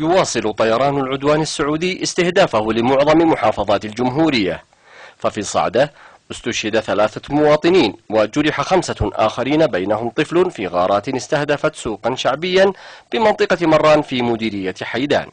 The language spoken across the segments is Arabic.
يواصل طيران العدوان السعودي استهدافه لمعظم محافظات الجمهورية. ففي صعدة استشهد ثلاثة مواطنين وجرح خمسة آخرين بينهم طفل في غارات استهدفت سوقا شعبيا بمنطقة مران في مديرية حيدان.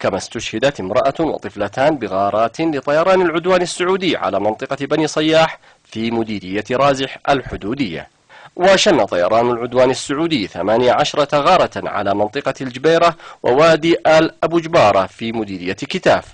كما استشهدت امرأة وطفلتان بغارات لطيران العدوان السعودي على منطقة بني صياح في مديرية رازح الحدودية. وشن طيران العدوان السعودي 18 غارة على منطقة الجبيرة ووادي آل أبو جبارة في مديرية كتاف.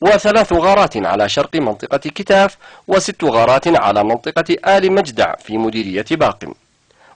وثلاث غارات على شرق منطقة كتاف وست غارات على منطقة آل مجدع في مديرية باقم.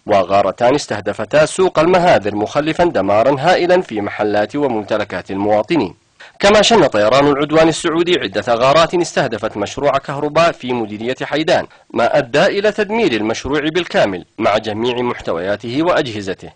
وغارتان استهدفتا سوق المهاذر مخلفا دمارا هائلا في محلات وممتلكات المواطنين. كما شن طيران العدوان السعودي عدة غارات استهدفت مشروع كهرباء في مديرية حيدان ما أدى إلى تدمير المشروع بالكامل مع جميع محتوياته وأجهزته.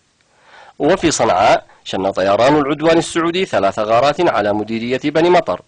وفي صنعاء شن طيران العدوان السعودي ثلاث غارات على مديرية بني مطر.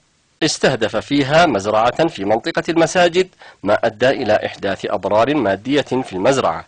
استهدف فيها مزرعة في منطقة المساجد ما أدى إلى إحداث أضرار مادية في المزرعة.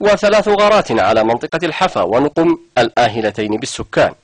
وثلاث غارات على منطقة الحفا ونقم الآهلتين بالسكان.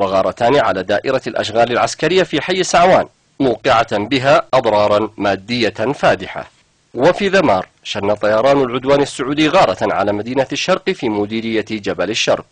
وغارتان على دائرة الأشغال العسكرية في حي سعوان موقعة بها أضرارا مادية فادحة. وفي ذمار شن طيران العدوان السعودي غارة على مدينة الشرق في مديرية جبل الشرق.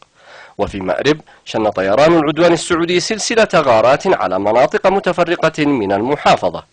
وفي مأرب شن طيران العدوان السعودي سلسلة غارات على مناطق متفرقة من المحافظة.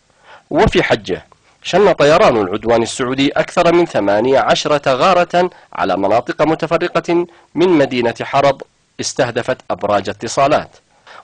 وفي حجة شن طيران العدوان السعودي أكثر من ثمانية عشرة غارة على مناطق متفرقة من مدينة حرب استهدفت أبراج اتصالات.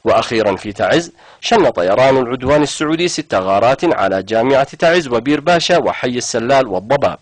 وأخيرا في تعز شن طيران العدوان السعودي ست غارات على جامعة تعز وبير باشا وحي السلال والضباب.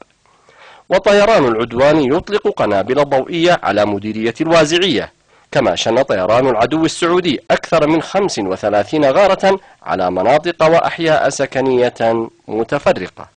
وطيران العدوان يطلق قنابل ضوئية على مديرية الوازعية. كما شن طيران العدو السعودي أكثر من 35 غارة على مناطق وأحياء سكنية متفرقة.